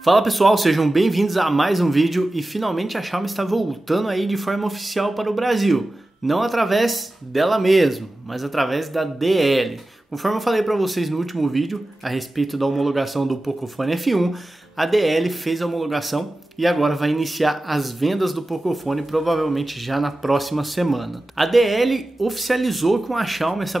Fala pessoal, sejam bem-vindos a mais um vídeo e finalmente a Xiaomi está voltando aí de forma oficial para o Brasil. Não através dela mesma, mas através da DL. Conforme eu falei para vocês no último vídeo a respeito da homologação do Pocophone F1, a DL fez a homologação e agora vai iniciar as vendas do Pocophone provavelmente já na próxima semana. A DL oficializou com a Xiaomi essa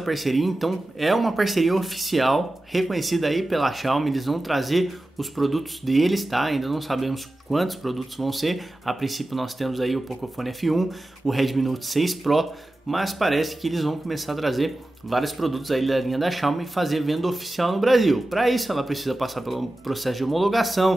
parceria, então é uma parceria oficial reconhecida aí pela Xiaomi. Eles vão trazer os produtos deles, tá? Ainda não sabemos quantos produtos vão ser. A princípio nós temos aí o Pocophone F1, o Redmi Note 6 Pro, mas parece que eles vão começar a trazer vários produtos aí da linha da Xiaomi e fazer venda oficial no Brasil. Para isso, ela precisa passar pelo processo de homologação,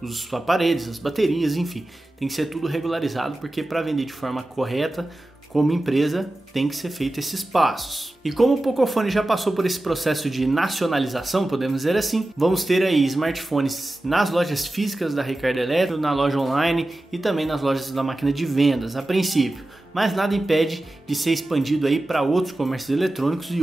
os aparelhos, as baterias, enfim, tem que ser tudo regularizado porque para vender de forma correta, como empresa, tem que ser feito esses passos. E como o Pocophone já passou por esse processo de nacionalização, podemos dizer assim, vamos ter aí smartphones nas lojas físicas da Ricardo Eletro, na loja online e também nas lojas da máquina de vendas, a princípio mas nada impede de ser expandido aí para outros comércios eletrônicos e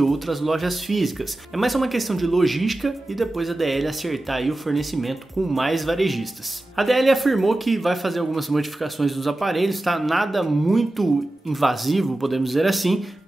outras lojas físicas. É mais uma questão de logística e depois a DL acertar aí o fornecimento com mais varejistas. A DL afirmou que vai fazer algumas modificações nos aparelhos, tá? Nada muito invasivo, podemos dizer assim,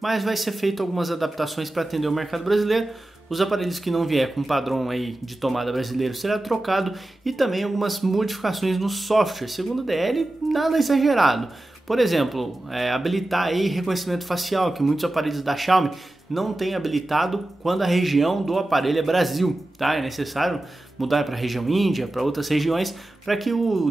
mas vai ser feito algumas adaptações para atender o mercado brasileiro. Os aparelhos que não vier com padrão aí de tomada brasileiro será trocado e também algumas modificações no software. Segundo a DL, nada exagerado. Por exemplo, é, habilitar aí reconhecimento facial, que muitos aparelhos da Xiaomi não têm habilitado quando a região do aparelho é Brasil, tá? É necessário mudar para a região Índia, para outras regiões, para que o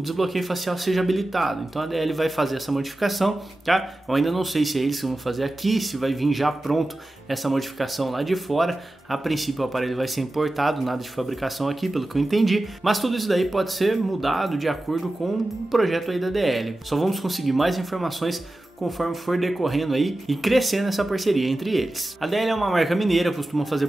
desbloqueio facial seja habilitado. Então a DL vai fazer essa modificação, tá? Eu ainda não sei se é eles que vão fazer aqui, se vai vir já pronto essa modificação lá de fora. A princípio o aparelho vai ser importado, nada de fabricação aqui, pelo que eu entendi, mas tudo isso daí pode ser mudado de acordo com o projeto aí da DL. Só vamos conseguir mais informações conforme for decorrendo aí e crescendo essa parceria entre eles. A DL é uma marca mineira, costuma fazer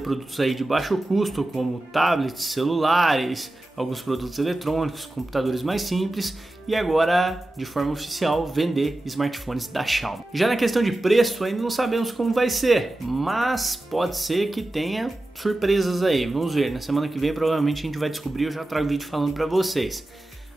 produtos aí de baixo custo, como tablets, celulares, alguns produtos eletrônicos, computadores mais simples e agora, de forma oficial, vender smartphones da Xiaomi. Já na questão de preço, ainda não sabemos como vai ser, mas pode ser que tenha surpresas aí. Vamos ver, na semana que vem provavelmente a gente vai descobrir, eu já trago vídeo falando para vocês.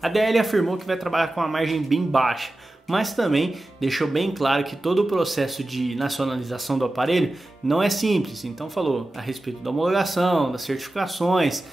A DL afirmou que vai trabalhar com uma margem bem baixa, mas também deixou bem claro que todo o processo de nacionalização do aparelho não é simples. Então falou a respeito da homologação, das certificações,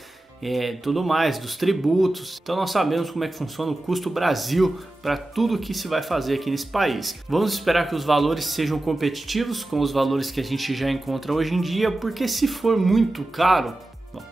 é, tudo mais, dos tributos. Então nós sabemos como é que funciona o custo Brasil para tudo que se vai fazer aqui nesse país. Vamos esperar que os valores sejam competitivos com os valores que a gente já encontra hoje em dia, porque se for muito caro, bom,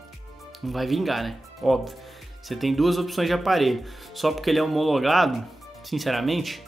não vai vingar, né? Óbvio. Você tem duas opções de aparelho. Só porque ele é homologado, sinceramente,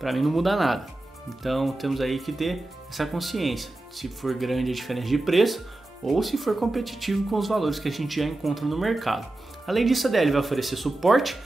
para mim não muda nada. Então temos aí que ter essa consciência. Se for grande a diferença de preço ou se for competitivo com os valores que a gente já encontra no mercado. Além disso, a DL vai oferecer suporte,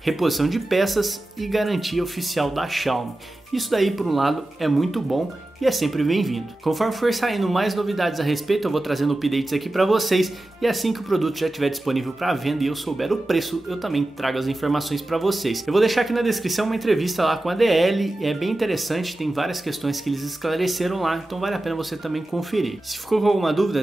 reposição de peças e garantia oficial da Xiaomi. Isso daí, por um lado, é muito bom e é sempre bem-vindo. Conforme for saindo mais novidades a respeito, eu vou trazendo updates aqui para vocês e assim que o produto já estiver disponível para venda e eu souber o preço, eu também trago as informações para vocês. Eu vou deixar aqui na descrição uma entrevista lá com a DL, é bem interessante, tem várias questões que eles esclareceram lá, então vale a pena você também conferir. Se ficou com alguma dúvida,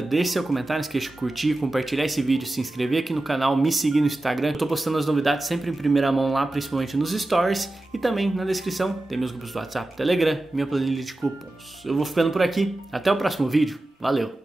deixe seu comentário, não esqueça de curtir, compartilhar esse vídeo, se inscrever aqui no canal, me seguir no Instagram. Eu tô postando as novidades sempre em primeira mão lá, principalmente nos stories e também na descrição tem meus grupos do WhatsApp, Telegram, minha planilha de cupons eu vou ficando por aqui. Até o próximo vídeo. Valeu!